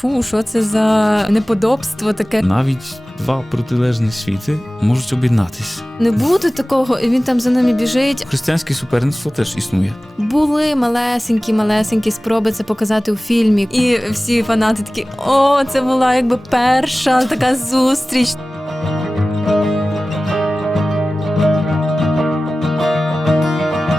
Фу, що це за неподобство таке? Навіть два протилежні світи можуть об'єднатись. Не буде такого, і він там за ними біжить. Християнське суперництво теж існує. Були малесенькі, малесенькі спроби це показати у фільмі. І всі фанати такі: о, це була якби перша така зустріч.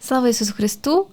Слава Ісусу Христу!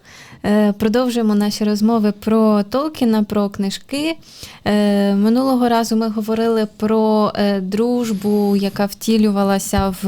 Е, Продовжуємо наші розмови про Толкіна, про книжки. Е, Минулого разу ми говорили про е, дружбу, яка втілювалася в,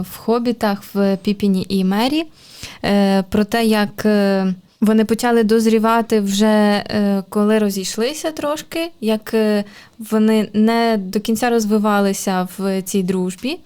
в хобітах в Піпіні і Мері. Про те, як вони почали дозрівати вже е, коли розійшлися трошки, як е, вони не до кінця розвивалися в цій дружбі.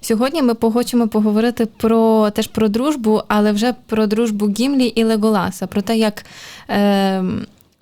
Сьогодні ми хочемо поговорити про теж про дружбу, але вже про дружбу Гімлі і Леголаса, про те, як е,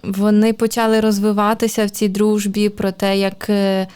вони почали розвиватися в цій дружбі, про те, як е,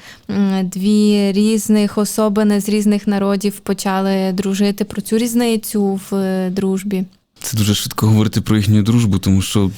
дві різних особини з різних народів почали дружити, про цю різницю в дружбі. Це дуже швидко говорити про їхню дружбу, тому що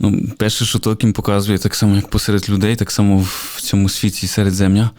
ну, перше, що Толкін показує, так само, як посеред людей, так само в цьому світі середзем'я,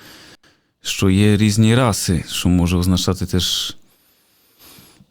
що є різні раси, що може означати теж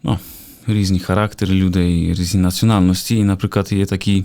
ну, різні характери людей, різні національності. І, наприклад, є такий,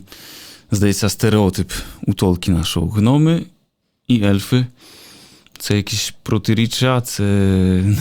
здається, стереотип у Толкіна, що гноми і ельфи. Це якісь протиріччя, це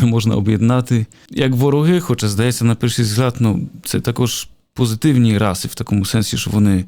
не можна об'єднати. Як вороги, хоча здається, на перший взгляд, ну, це також позитивні раси в такому сенсі, що вони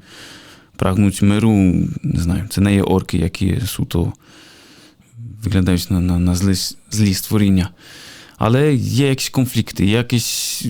прагнуть миру. Не знаю, це не є орки, які суто виглядають на, на, на злі, злі створіння. Але є якісь конфлікти, якісь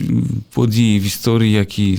події в історії, які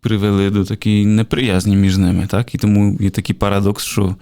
привели до такої неприязні між ними. Так? І тому є такий парадокс, що,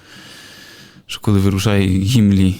що коли вирушає Гімлі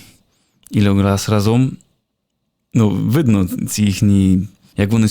і раз разом, ну, видно ці їхні, як вони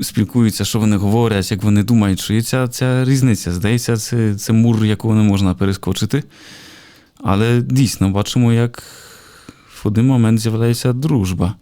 спілкуються, що вони говорять, як вони думають, що є ця, ця різниця. Здається, це, це мур, якого не можна перескочити. Але дійсно бачимо, як в один момент з'являється дружба.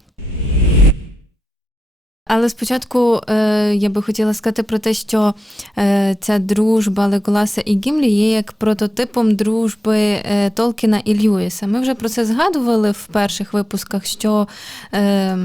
Але спочатку е, я би хотіла сказати про те, що е, ця дружба Леголаса і Гімлі є як прототипом дружби е, Толкіна і Льюіса. Ми вже про це згадували в перших випусках, що е,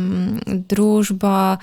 дружба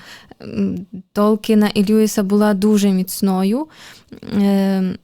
Толкіна і Льюіса була дуже міцною. Е,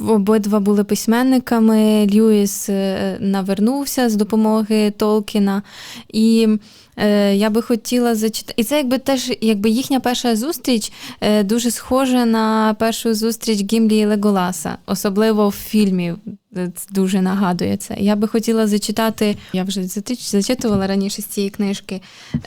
Обидва були письменниками. Льюіс е, навернувся з допомоги Толкіна. І е, я би хотіла зачитати. І це якби теж якби їхня перша зустріч е, дуже схожа на першу зустріч Гімлі і Леголаса, особливо в фільмі. е, Дуже нагадує це. Я би хотіла зачитати, я вже зачитувала раніше з цієї книжки,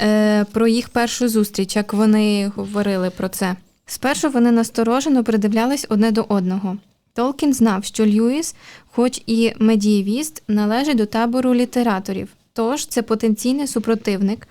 е, про їх першу зустріч, як вони говорили про це. Спершу вони насторожено придивлялись одне до одного. Толкін знав, що Льюіс, хоч і медієвіст, належить до табору літераторів, тож це потенційний супротивник.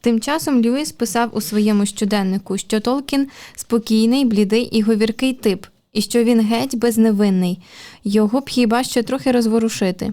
Тим часом Льюіс писав у своєму щоденнику, що Толкін спокійний, блідий і говіркий тип, і що він геть безневинний, його б хіба що трохи розворушити.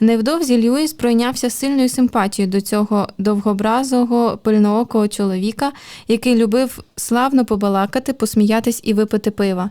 Невдовзі Льюіс пройнявся сильною симпатією до цього довгобразого, пильноокого чоловіка, який любив славно побалакати, посміятись і випити пива.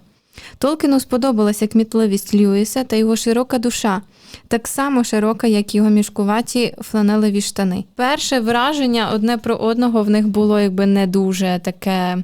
Толкіну сподобалася кмітливість Льюіса та його широка душа, так само широка, як його мішкуваті фланелеві штани. Перше враження одне про одного в них було якби не дуже таке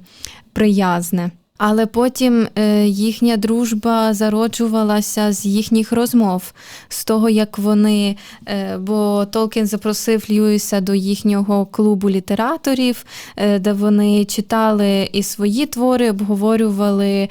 приязне. Але потім е, їхня дружба зароджувалася з їхніх розмов, з того, як вони, е, бо Толкін запросив Льюіса до їхнього клубу літераторів, е, де вони читали і свої твори, обговорювали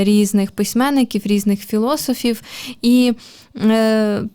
різних письменників, різних філософів. І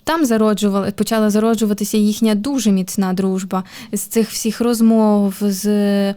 там зароджували, почала зароджуватися їхня дуже міцна дружба з цих всіх розмов, з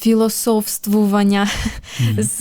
філософствування, з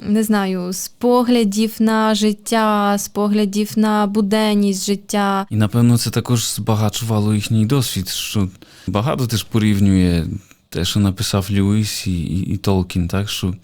не знаю, з поглядів на життя, з поглядів на буденність життя. І напевно це також збагачувало їхній досвід, що багато теж порівнює те, що написав Льюіс і, і, і Толкін, так що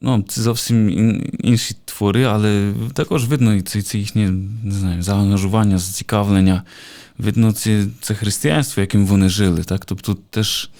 ну, це зовсім інші твори, але також видно і це, це їхнє не знаю, заангажування, зацікавлення. Видно, це, це християнство, яким вони жили. Так? Тобто теж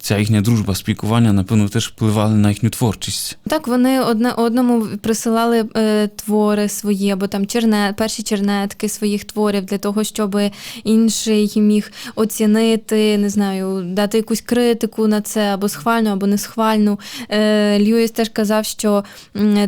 ця їхня дружба, спілкування, напевно, теж впливали на їхню творчість. Так, вони одне одному присилали е, твори свої, або там черне, перші чернетки своїх творів для того, щоб інший міг оцінити, не знаю, дати якусь критику на це, або схвальну, або не схвальну. Е, Льюіс теж казав, що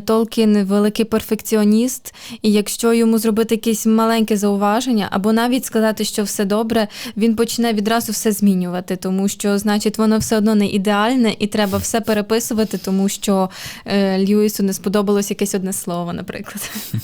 Толкін великий перфекціоніст, і якщо йому зробити якесь маленьке зауваження, або навіть сказати, що все добре, він почне відразу все змінювати, тому що, значить, воно все одно не ідеальне, і треба все переписувати, тому що е, Льюісу не сподобалось якесь одне слово, наприклад.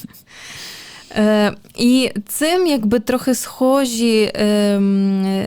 Е, і цим якби трохи схожі ем,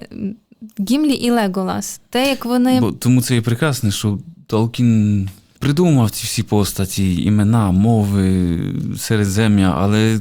Гімлі і Леголас. Те, як вони. Бо тому це і прекрасне, що Толкін придумав ці всі постаті, імена, мови, середзем'я, але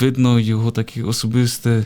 видно його таке особисте.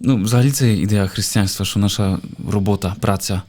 Ну, взагалі це ідея християнства, що наша робота, праця,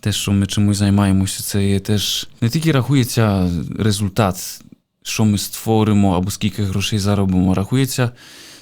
те, що ми чимось займаємося, це є теж не тільки рахується результат, що ми створимо або скільки грошей заробимо, рахується,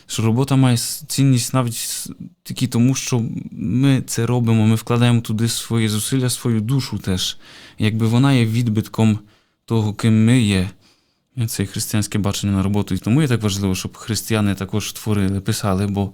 що робота має цінність навіть тільки тому, що ми це робимо, ми вкладаємо туди свої зусилля, свою душу теж. Якби вона є відбитком того, ким ми є. Це християнське бачення на роботу. І тому є так важливо, щоб християни також творили, писали, бо,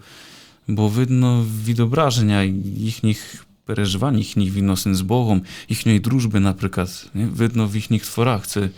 бо видно відображення їхніх переживань, їхніх відносин з Богом, їхньої дружби, наприклад. Ні? Видно в їхніх творах. Це,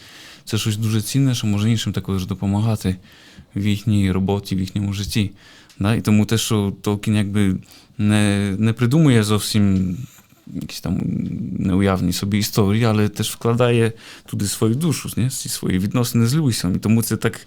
це щось дуже цінне, що може іншим також допомагати в їхній роботі, в їхньому житті. Да? І тому те, що Толкін якби не, не придумує зовсім якісь там неуявні собі історії, але теж вкладає туди свою душу, ні? ці свої відносини з Люїсом. І тому це так,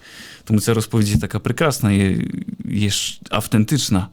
тому ця розповідь є така прекрасна, є, є ж автентична.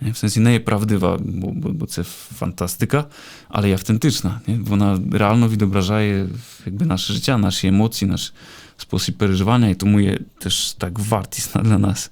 Ні? В сенсі не є правдива, бо, бо, бо це фантастика, але є автентична. Ні? Вона реально відображає якби, наше життя, наші емоції, наш спосіб переживання, і тому є теж так вартісна для нас.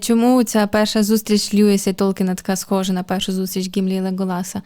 Чому ця перша зустріч Льюіса і Толкіна така схожа на першу зустріч Гімлі і Леголаса?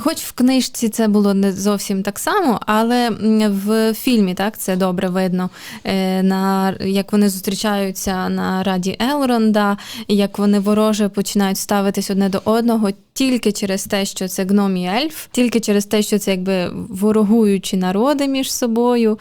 Хоч в книжці це було не зовсім так само, але в фільмі так це добре видно, е, на, як вони зустрічаються на раді Елронда, як вони вороже починають ставитись одне до одного тільки через те, що це гном і ельф, тільки через те, що це якби ворогуючі народи між собою.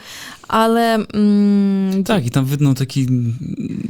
Але м, Так, і там видно такі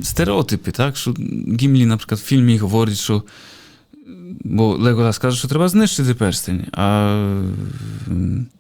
стереотипи, так? Що Гімлі, наприклад, в фільмі говорить, що бо Леголас каже, що треба знищити перстень, а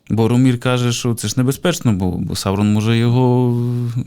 Боромір каже, що це ж небезпечно, бо, бо Саврон може його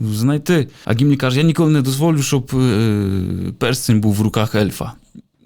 знайти. А Гімлі каже, я ніколи не дозволю, щоб е, перстень був в руках ельфа.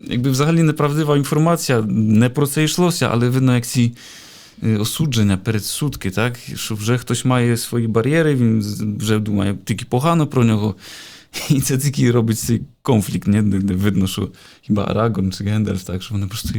Якби взагалі неправдива інформація, не про це йшлося, але видно, як ці е, осудження, передсудки, так? що вже хтось має свої бар'єри, він вже думає тільки погано про нього. І це тільки робить цей конфлікт, ні? Де, видно, що хіба Арагорн чи Гендальф, так, що вони просто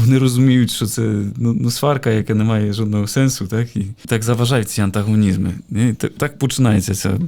вони розуміють, що це ну, ну, сварка, яка не має жодного сенсу, так? І так заважають ці антагонізми. Ні? Так, починається це,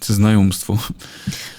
це знайомство.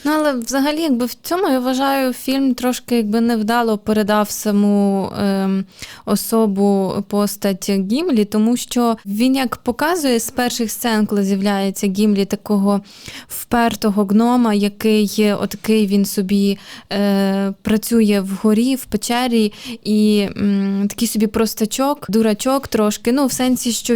Ну, але взагалі, якби в цьому я вважаю, фільм трошки якби невдало передав саму ем, особу постать Гімлі, тому що він як показує з перших сцен, коли з'являється Гімлі такого впертого гнома, який отакий він собі е, працює вгорі, в печері, і м, такий собі простачок, дурачок трошки. Ну, в сенсі, що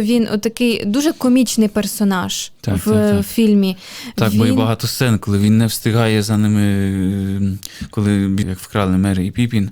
він отакий дуже комічний персонаж Так, в так, так. фільмі. Так, бо є багато сцен, коли він не встигає за ними, е, коли як вкрали Мері і Піпін,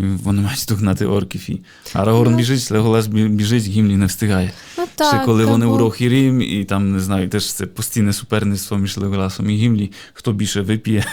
і вони мають догнати орків. І Арагорн Ну. біжить, Леголас біжить, Гімлі не встигає. Ну, Ще коли вони або- у Рохірім, і там, не знаю, теж це постійне суперництво між Леголасом і Гімлі, хто більше вип'є.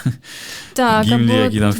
Так, Гімлі, або, який там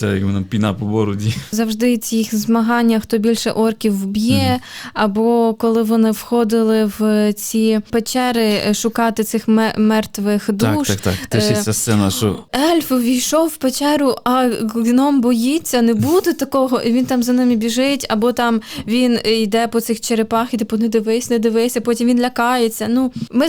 да, як вона піна по бороді. завжди ці їх змагання, хто більше орків вб'є, або коли вони входили в ці печери е, шукати цих ме- мертвих душ. так, так. Теж є Е, ця сцена, що Ельф увійшов в печеру, а гном боїться, не буде такого. І він там за ними біжить, або там він йде по цих черепах, і типу не дивись, не дивися. Потім він лякається. Ну, ми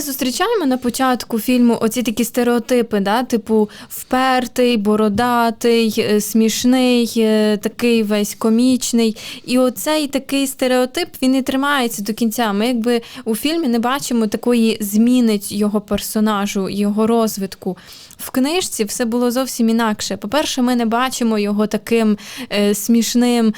зустрічаємо на початку фільму оці такі стереотипи, да? типу впертий, бородатий, е, смішний, е, такий весь комічний. І оцей такий стереотип він і тримається до кінця. Ми якби у фільмі не бачимо такої зміни його персонажу, його розвитку. В книжці все було зовсім інакше. По-перше, ми не бачимо його таким е, смішним,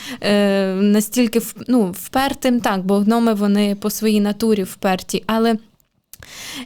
е, настільки ну, впертим, так, бо гноми вони по своїй натурі вперті, але.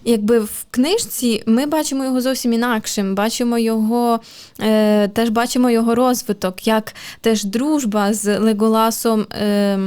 Якби в книжці ми бачимо його зовсім інакшим, бачимо його, е, теж бачимо його розвиток, як теж дружба з Леголасом е,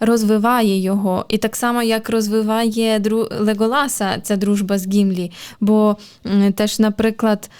розвиває його. І так само, як розвиває дру... Леголаса ця дружба з Гімлі. Бо е, теж, наприклад,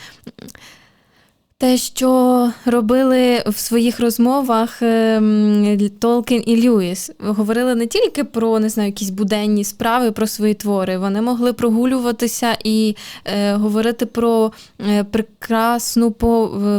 те, що робили в своїх розмовах ем, Толкін і Льюіс, говорили не тільки про не знаю, якісь буденні справи, про свої твори. Вони могли прогулюватися і е, говорити про е, прекрасну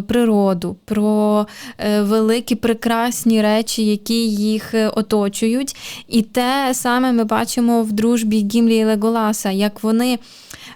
природу, про е, великі прекрасні речі, які їх е, оточують. І те саме ми бачимо в дружбі Гімлі і Леголаса, як вони.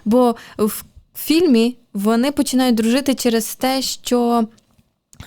Бо в фільмі вони починають дружити через те, що.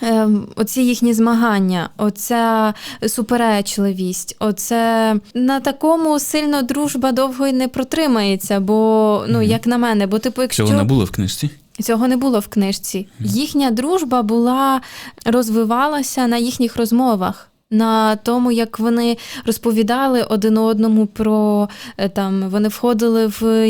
Ем, Оці їхні змагання, оця суперечливість, оце на такому сильно дружба довго й не протримається, бо ну Мгм. як на мене, бо типу, якщо Цього не було в книжці. Цього не було в книжці. Їхня дружба була розвивалася на їхніх розмовах. На тому, як вони розповідали один одному про е, там, вони входили в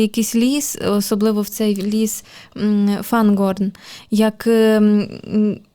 якийсь ліс, особливо в цей ліс Фангорн, як е,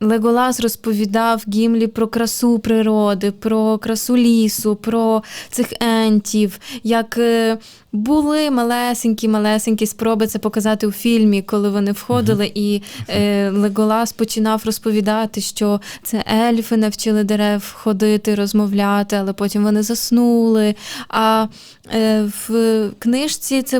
Леголас розповідав Гімлі про красу природи, про красу лісу, про цих ентів, як е, були малесенькі, малесенькі спроби це показати у фільмі, коли вони входили, і е, Леголас починав розповідати, що це ельфи навчили дерев ходити, розмовляти, але потім вони заснули. А е, в книжці це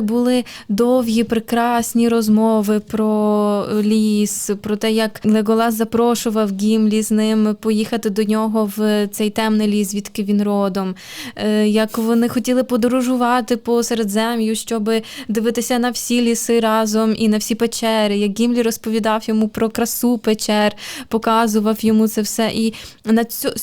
були довгі, прекрасні розмови про ліс, про те, як Леголас запрошував Гімлі з ним поїхати до нього в цей темний ліс, звідки він родом, е, як вони хотіли подорожувати по Середзем'ю, щоб дивитися на всі ліси разом і на всі печери. Як Гімлі розповідав йому про красу печер, показував йому це все. І на цьо, з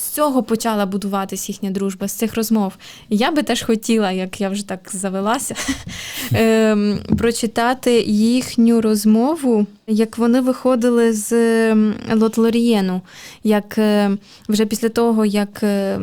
цього почала будуватись їхня дружба, з цих розмов. Я би теж хотіла, як я вже так завелася, ем, прочитати їхню розмову, як вони виходили з ем, Лотлорієну, як е, вже після того, як е,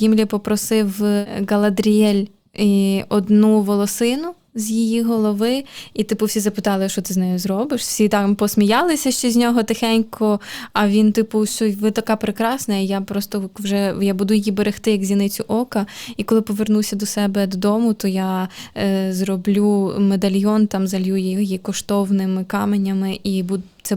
Гімлі попросив Галадріель і одну волосину. З її голови, і типу всі запитали, що ти з нею зробиш. Всі там посміялися ще з нього тихенько. А він, типу, що ви така прекрасна, і я просто вже я буду її берегти як зіницю ока. І коли повернуся до себе додому, то я е, зроблю медальйон, там залью її коштовними каменями, і це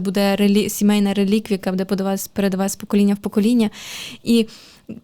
буде релі... сімейна реліквія, яка буде передаватися з покоління в покоління. І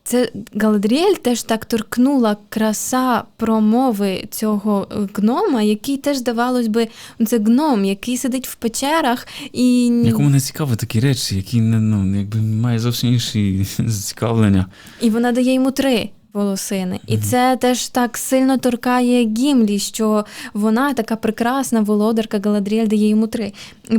це Галадріель теж так торкнула краса промови цього гнома, який теж, здавалось би, це гном, який сидить в печерах і Якому не цікаві такі речі, які не, ну, якби має зовсім інші зацікавлення. І вона дає йому три волосини. І це теж так сильно торкає Гімлі, що вона така прекрасна володарка Галадріель дає йому три. І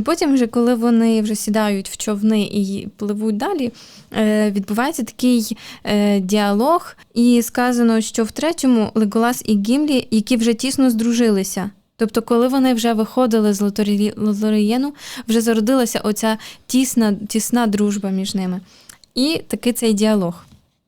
потім, вже, коли вони вже сідають в човни і пливуть далі, е, відбувається такий е, діалог, і сказано, що в третьому Леголас і Гімлі, які вже тісно здружилися. Тобто, коли вони вже виходили з Лоторі- Лоторієну, вже зародилася оця тісна, тісна дружба між ними. І такий цей діалог.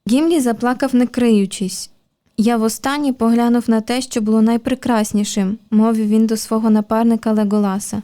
Гімлі заплакав, не криючись. Я востаннє поглянув на те, що було найпрекраснішим, мовив він до свого напарника Леголаса.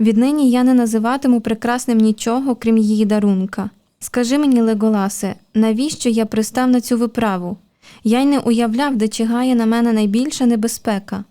Віднині я не називатиму прекрасним нічого, крім її дарунка. Скажи мені, Леголасе, навіщо я пристав на цю виправу? Я й не уявляв, де чигає на мене найбільша небезпека.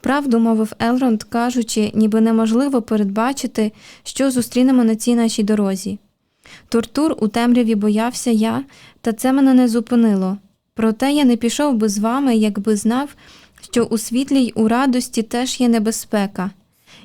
Правду мовив Елронд, кажучи, ніби неможливо передбачити, що зустрінемо на цій нашій дорозі. Тортур у темряві боявся я, та це мене не зупинило. Проте я не пішов би з вами, якби знав, що у світлі й у радості теж є небезпека.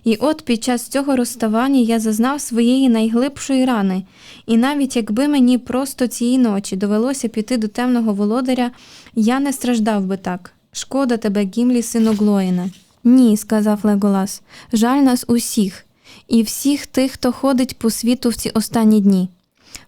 І от під час цього розставання я зазнав своєї найглибшої рани, і навіть якби мені просто цієї ночі довелося піти до темного володаря, я не страждав би так. Шкода тебе, Гімлі, сину Глоїна. Ні, сказав Леголас, жаль нас усіх, і всіх тих, хто ходить по світу в ці останні дні.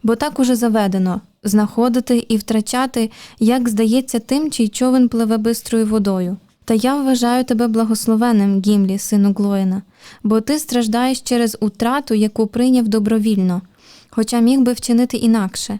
Бо так уже заведено знаходити і втрачати, як здається, тим, чий човен пливе бистрою водою. Та я вважаю тебе благословенним, Гімлі, сину Глоїна, бо ти страждаєш через утрату, яку прийняв добровільно, хоча міг би вчинити інакше.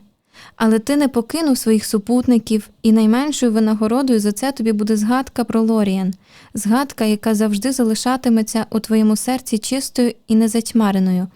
Але ти не покинув своїх супутників, і найменшою винагородою за це тобі буде згадка про Лоріан, згадка, яка завжди залишатиметься у твоєму серці чистою і незатьмареною,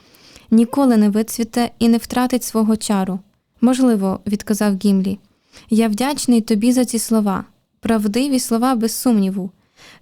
ніколи не вицвіте і не втратить свого чару. Можливо, відказав Гімлі. Я вдячний тобі за ці слова, правдиві слова без сумніву.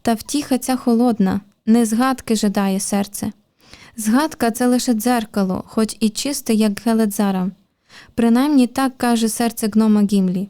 Та втіха ця холодна, не згадки жадає серце. Згадка це лише дзеркало, хоч і чисте, як Геледзара. Принаймні так каже серце гнома Гімлі.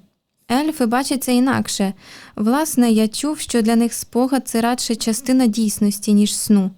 Ельфи бачать це інакше. Власне, я чув, що для них спогад це радше частина дійсності, ніж сну.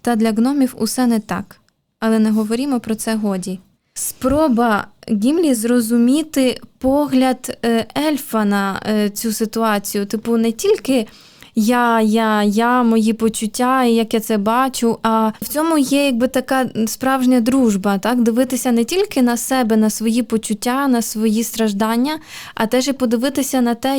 Та для гномів усе не так. Але не говоримо про це годі. Спроба Гімлі зрозуміти погляд е, ельфа на е, цю ситуацію. Типу, не тільки я, я, я, мої почуття, і як я це бачу. А в цьому є якби така справжня дружба, так дивитися не тільки на себе, на свої почуття, на свої страждання, а теж і подивитися на те,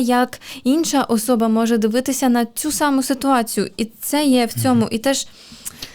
як інша особа може дивитися на цю саму ситуацію. І це є в цьому. І теж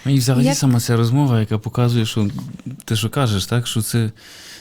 І взагалі Як- сама ця розмова, яка показує, що ти що кажеш, так? що це,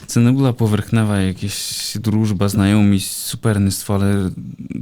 це не була поверхнева якась дружба, знайомість, суперництво, але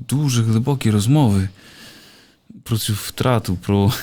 дуже глибокі розмови про цю втрату, про.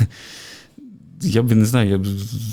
Я би не знаю, я б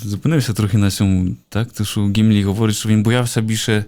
зупинився трохи на цьому, так? Тому що Гімлі говорить, що він боявся більше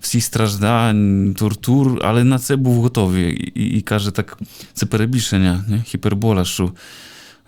всіх страждань, тортур, але на це був готовий. І, і каже, так, це перебільшення, не? гіпербола, що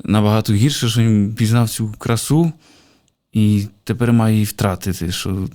набагато гірше, що він пізнав цю красу і тепер має її втратити. Що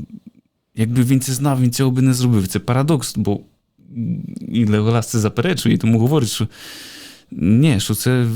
якби він це знав, він цього би не зробив. Це парадокс, бо і Леголас це заперечує, тому говорить, що ні, що це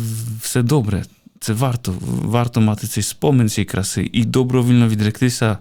все добре. Це варто, варто мати цей спомин цієї краси і добровільно відректися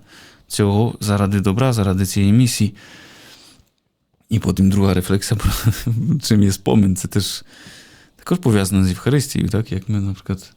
цього заради добра, заради цієї місії. І потім друга рефлексія про чим є спомин. Це теж також пов'язано з Євхаристією, так? як ми, наприклад,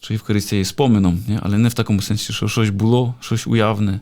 що Євхаристія є спомином, ні? але не в такому сенсі, що щось було, щось уявне,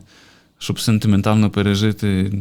щоб сентиментально пережити.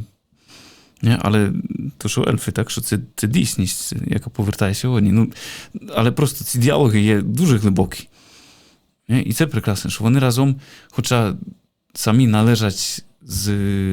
Ні? Але то, що ельфи, так, що це, це дійсність, яка повертає сьогодні. Ну, але просто ці діалоги є дуже глибокі. Ні? І це прекрасно, що вони разом, хоча самі належать з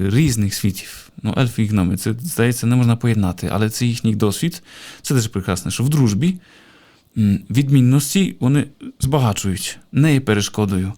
різних світів. Ну, ельфи і гноми, це, здається, не можна поєднати, але це їхній досвід. Це дуже прекрасно, що в дружбі відмінності вони збагачують, не є перешкодою.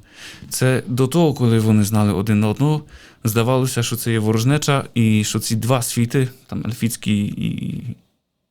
Це до того, коли вони знали один одного, здавалося, що це є ворожнеча, і що ці два світи, там ельфійський і,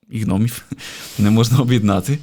і гномів, не можна об'єднати.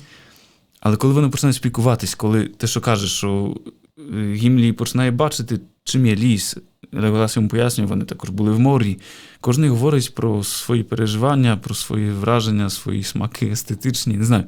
Але коли вони починають спілкуватись, коли те, що кажеш, що е, Гімлі починає бачити, чим є ліс, Леголас йому пояснює, вони також були в морі. Кожен говорить про свої переживання, про свої враження, свої смаки естетичні, не знаю.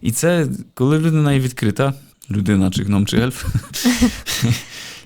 І це, коли людина є відкрита, людина чи гном, чи ельф,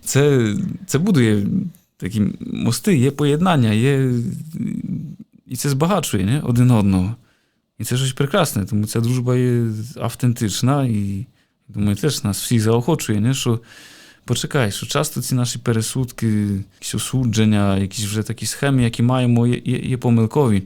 це, це будує такі мости, є поєднання, є, і це збагачує не? один одного. І це щось прекрасне, тому ця дружба є автентична і думаю, теж нас всіх заохочує, не? що почекай, що часто ці наші пересудки, якісь осудження, якісь вже такі схеми, які маємо, є, є, є помилкові.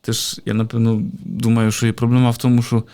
Теж я, напевно, думаю, що є проблема в тому, що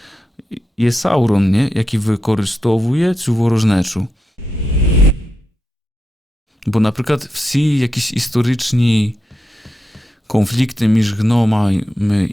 є Саурон, не? який використовує цю ворожнечу. Бо, наприклад, всі якісь історичні конфлікти між гномами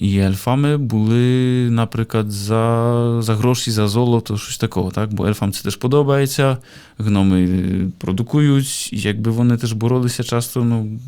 і ельфами були, наприклад, за, за гроші, за золото, щось такого, так? Бо ельфам це теж подобається, гноми продукують, і якби вони теж боролися часто ну,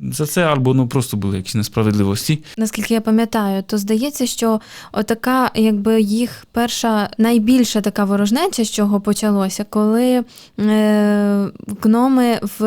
за це, або ну, просто були якісь несправедливості. Наскільки я пам'ятаю, то здається, що отака, якби їх перша найбільша така ворожнеча, з чого почалося, коли е, гноми в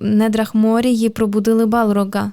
недрах морії пробудили Балрога.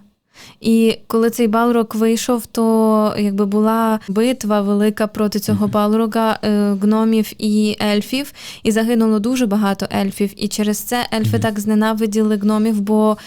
І коли цей Балрог вийшов, то якби була битва велика проти цього Мгм. Балрога е, гномів і ельфів, і загинуло дуже багато ельфів. І через це ельфи Мгм. так зненавиділи гномів, бо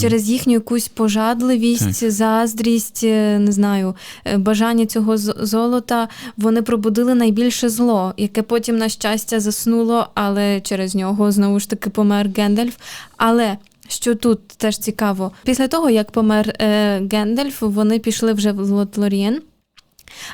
через їхню якусь пожадливість, заздрість, е, не знаю, е, бажання цього золота, вони пробудили найбільше зло, яке потім, на щастя, заснуло, але через нього знову ж таки помер Гендальф. Але що тут теж цікаво, після того, як помер е, Гендальф, вони пішли вже в Лотлорієн.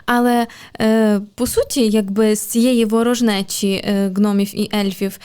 Але е, по суті, якби з цієї ворожнечі е, гномів і ельфів,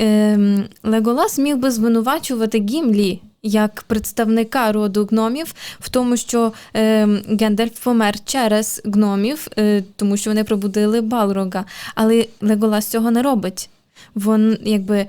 е, Леголас міг би звинувачувати Гімлі як представника роду гномів, в тому, що е, Гендальф помер через гномів, е, тому що вони пробудили Балрога. Але Леголас цього не робить. Він якби,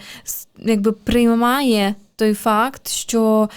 якби приймає той факт, що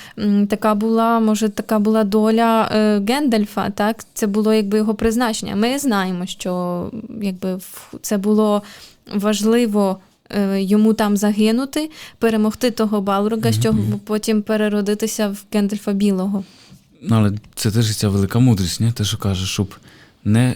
така була, може, така була доля е, Гендальфа, так? Це було якби його призначення. Ми знаємо, що якби це було важливо е, йому там загинути, перемогти того Балрога, щоб потім переродитися в Гендальфа Білого. Ну, але це теж ця велика мудрість, не? те, що каже, щоб не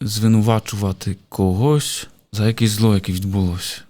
звинувачувати когось за якесь зло, яке відбулося.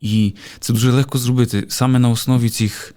І це дуже легко зробити саме на основі цих,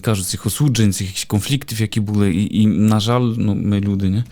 кажуть, цих осуджень, цих конфліктів, які були. І, і на жаль, ну, ми люди, не?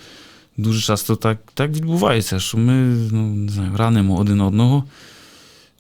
дуже часто так, так відбувається, що ми ну, не знаю, ранимо один одного,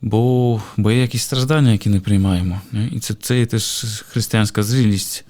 бо, бо є якісь страждання, які не приймаємо. Не? І це, це є теж християнська зрілість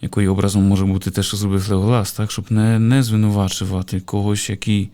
якою образом може бути те, що зробив Леголас, так? щоб не, не звинувачувати когось, який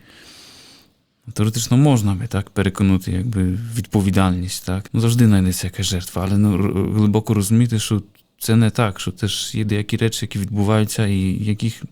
теоретично можна би так переконати якби, відповідальність. Так? Ну, завжди знайдеться якась жертва, але ну, глибоко розуміти, що це не так, що теж є деякі речі, які відбуваються, і яких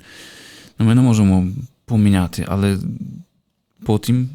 ну, ми не можемо поміняти, але потім,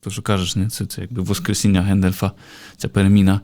то, що кажеш, не? Це, це якби Воскресіння Гендельфа, ця переміна,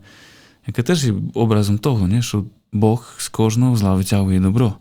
яке теж є образом того, не? що Бог з кожного зла витягує добро.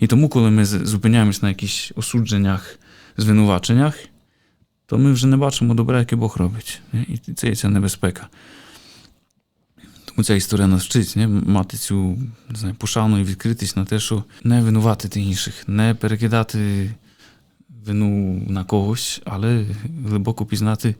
І тому, коли ми зупиняємось на якихось осудженнях, звинуваченнях, то ми вже не бачимо добра, яке Бог робить. І це є ця небезпека. Тому ця історія нас вчить не? мати цю не знаю, пошану і відкритість на те, що не винуватити інших, не перекидати вину на когось, але глибоко пізнати.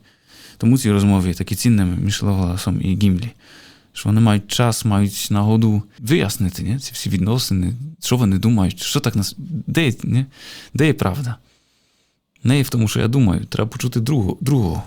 Тому ці розмови такі цінними між Леголасом і Гімлі що вони мають час, мають нагоду вияснити не? ці всі відносини, що вони думають, що так нас. Де, не? де є правда? Не в тому, що я думаю, треба почути другого, другого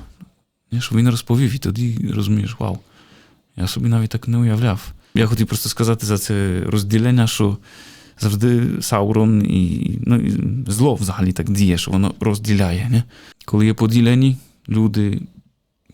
щоб він розповів, і тоді розумієш, вау, я собі навіть так не уявляв. Я хотів просто сказати за це розділення, що завжди Саурон і, ну, і зло взагалі так діє, що воно розділяє. Не? Коли є поділені люди,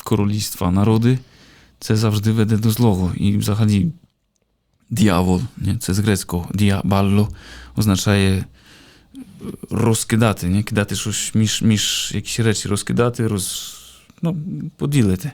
королівства, народи, це завжди веде до злого. І взагалі дьявол, не? це з грецького діабалло означає розкидати, не? кидати щось між, між якісь речі, розкидати, роз, ну, поділити.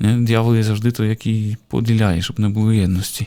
Дьявол є завжди той, який поділяє, щоб не було єдності.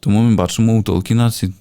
Тому ми бачимо у Толкіна ці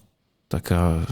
така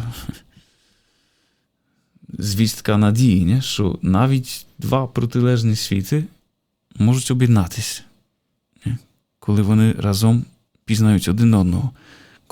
звістка надії, не? що навіть два протилежні світи можуть об'єднатися, коли вони разом пізнають один одного,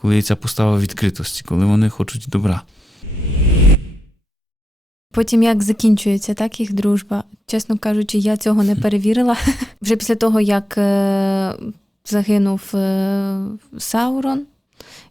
коли є ця постава відкритості, коли вони хочуть добра. Потім як закінчується так їх дружба. Чесно кажучи, я цього не перевірила. Вже після того, як е, загинув е, Саурон,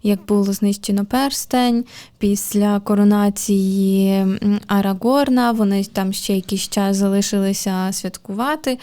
як було знищено перстень, після коронації Арагорна, вони там ще якийсь час залишилися святкувати.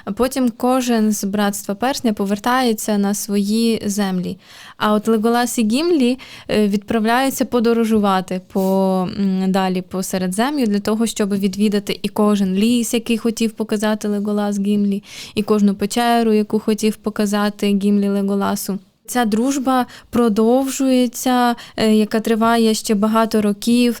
Потім кожен з братства персня повертається на свої землі. А от Леголас і Гімлі е, відправляються подорожувати по далі по Середзем'ю для того, щоб відвідати і кожен ліс, який хотів показати Леголас Гімлі, і кожну печеру, яку хотів показати Гімлі Леголасу. Ця дружба продовжується, е, яка триває ще багато років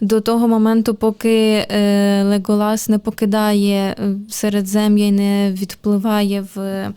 до того моменту, поки е, Леголас не покидає е, Середзем'я і не відпливає в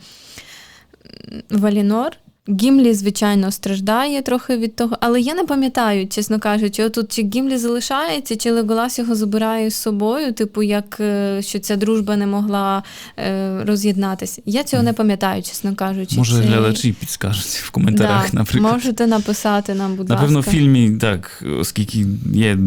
Валінор. Гімлі, звичайно, страждає трохи від того, але я не пам'ятаю, чесно кажучи, отут чи Гімлі залишається, чи Леголас його забирає з собою, типу, як е, що ця дружба не могла е, роз'єднатися. Я цього не пам'ятаю, чесно кажучи. Може, Це- глядачі підскажуть в коментарях, Да, наприклад. Можете написати нам, будь Напевно, в фільмі так, оскільки є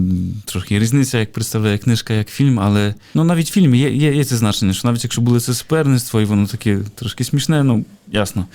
трохи різниця, як представляє книжка, як фільм, але ну навіть в фільмі є, є, є це значення, що навіть якщо було це суперництво, і воно таке трошки смішне, ну ясно.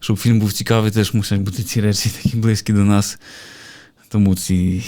Щоб фільм був цікавий, теж мусять бути ці речі такі близькі до нас. Тому ці,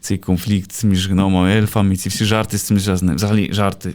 цей конфлікт між гномами і ельфами, ці всі жарти з цим зв'язані. Взагалі жарти.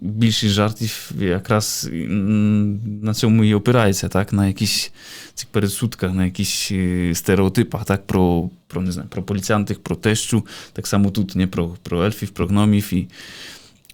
Більшість жартів якраз м, на цьому і опирається, так? на якісь цих передсудках, на якісь е, стереотипах, так, про, про, не знаю, про поліціянтів, про тещу, так само тут, не про, про ельфів, про гномів. І...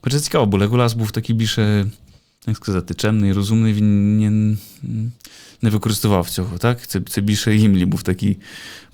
Хоча цікаво, бо Леголас був такий більше як сказати, чемний, розумний, він не, не використовував цього. Так? Це, це більше Гімлі був такий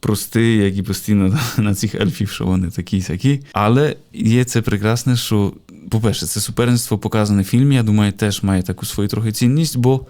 простий, який постійно на цих ельфів, що вони такі сякі. Але є це прекрасне, що, по-перше, це суперництво показане в фільмі, я думаю, теж має таку свою трохи цінність, бо,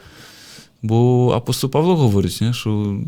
бо апостол Павло говорить, не, що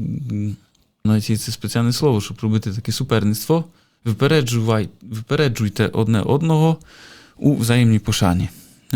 навіть є це спеціальне слово, щоб робити таке суперництво. Випереджуйте одне одного у взаємній пошані.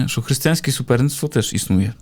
Що християнське суперництво теж існує.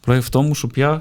Прояв в тому, щоб я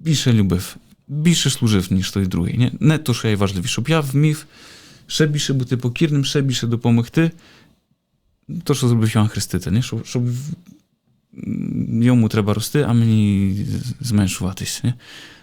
більше любив, більше служив, ніж той другий. Не, не то, що я важливий, щоб я вмів ще більше бути покірним, ще більше допомогти. То, що зробив Йоанн Хреститель, не? Щоб, щоб йому треба рости, а мені зменшуватись. Не?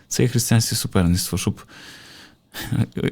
Це є християнське суперництво, щоб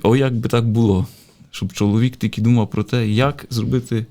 о, як би так було, щоб чоловік тільки думав про те, як зробити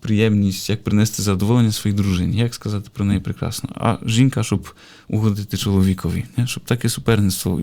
приємність, як принести задоволення своїй дружині, як сказати про неї прекрасно. А жінка, щоб угодити чоловікові, не? щоб таке суперництво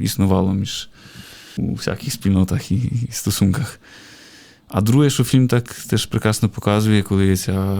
існувало між у всяких спільнотах і, і стосунках. А друге, що фільм так теж прекрасно показує, коли ця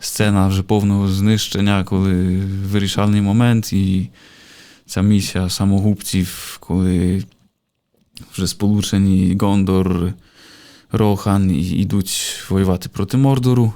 сцена вже повного знищення, коли вирішальний момент, і ця місія самогубців, коли вже сполучені Гондор, Рохан йдуть воювати проти Мордору.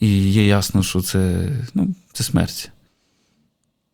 І є ясно, що це, ну, це смерть.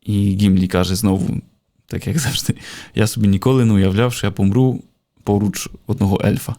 І Гімлі каже знову, так як завжди, я собі ніколи не уявляв, що я помру поруч одного ельфа.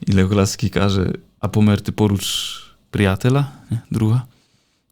І Леголаський каже, а померти поруч приятеля, друга.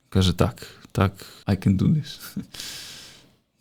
Каже, так, так, I can do this.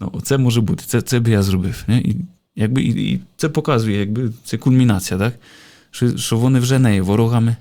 Ну, це може бути, це, це би я зробив. Не? І, якби, і, це показує, якби це кульмінація, так? Що, що вони вже не є ворогами.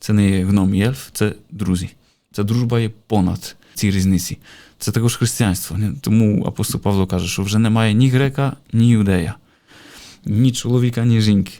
Це не є гном і ельф, це друзі. Ця дружба є понад ці різниці. Це також християнство. Тому апостол Павло каже, що вже немає ні грека, ні юдея, ні чоловіка, ні жінки,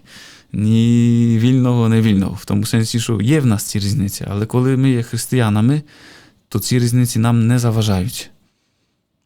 ні вільного, ні вільного. В тому сенсі, що є в нас ці різниці, але коли ми є християнами, то ці різниці нам не заважають.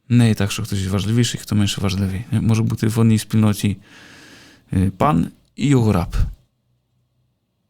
Не так, що хтось важливіший, хто менше важливий. Може бути в одній спільноті е, пан і його раб.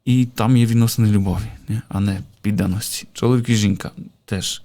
І там є відносини любові, а не підданості. Чоловік і жінка теж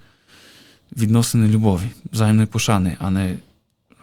відносини любові, взаємної пошани, а не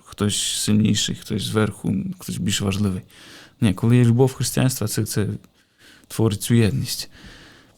хтось сильніший, хтось зверху, хтось більш важливий. Ні, коли є любов християнства, це, це творить цю єдність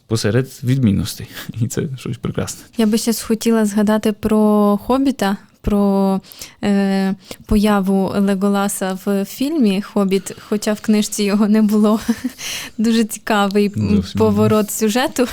посеред відмінностей. І це щось прекрасне. Я би ще хотіла згадати про Хобіта, про е, появу Леголаса в фільмі Хобіт, хоча в книжці його не було. Дуже цікавий Зовсім поворот сюжету.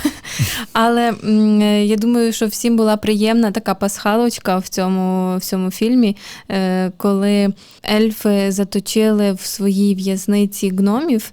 Але е, я думаю, що всім була приємна така пасхалочка в цьому, в цьому фільмі, е, коли ельфи заточили в своїй в'язниці гномів.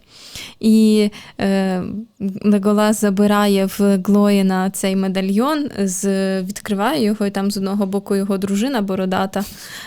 І е, Леголас забирає в Глоїна цей медальйон, з, відкриває його, і там з одного боку його дружина бородата.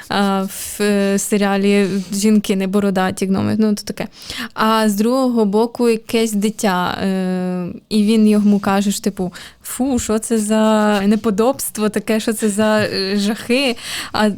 А в е, серіалі жінки не бородаті гноми, ну то таке. А з другого боку якесь дитя. Е, і він йому каже, що, типу, фу, що це за неподобство таке, що це за е, жахи. А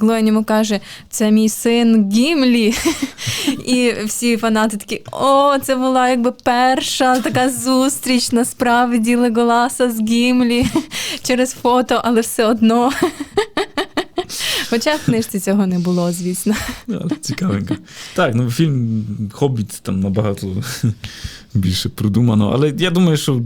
Глоїн йому каже, це мій син Гімлі. І всі фанати такі: о, це була якби перша така зустріч насправді Леголаса з Гімлі через фото, але все одно. Хоча в книжці цього не було, звісно. Але цікавенько. Так, ну фільм Хобіт там набагато більше продумано. Але я думаю, що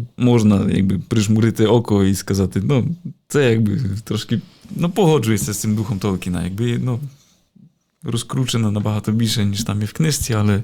можна якби прижмурити око і сказати, ну, це якби трошки ну, погоджується з цим духом Толкіна. Якби ну, розкручено набагато більше, ніж там і в книжці, але,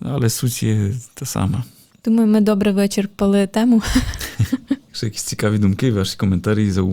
але суть є та сама. Думаю, ми добре вичерпали тему. Якщо якісь цікаві думки, ваші коментарі, за,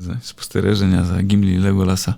за спостереження за Гімлі Леголаса,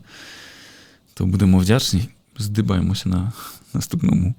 то будемо вдячні. Здибаємося на наступному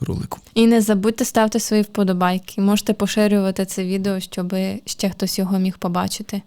ролику. І не забудьте ставити свої вподобайки. Можете поширювати це відео, щоб ще хтось його міг побачити.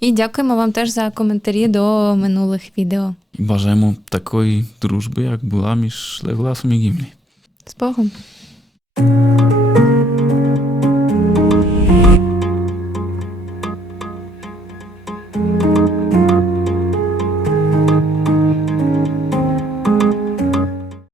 І дякуємо вам теж за коментарі до минулих відео. І бажаємо такої дружби, як була між Леголасом і Гімлі. З Богом!